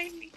behind me.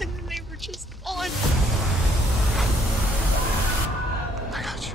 And then they were just on. I got you.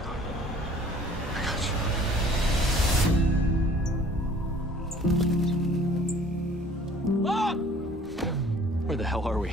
I got you. Where the hell are we?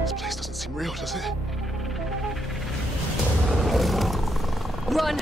This place doesn't seem real, does it? Run!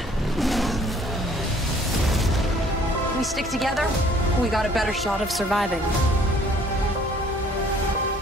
We stick together, we got a better shot of surviving.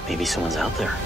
Maybe someone's out there.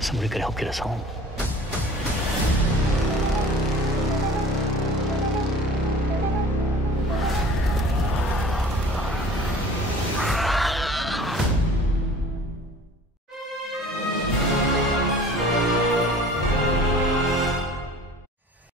Somebody could help get us home.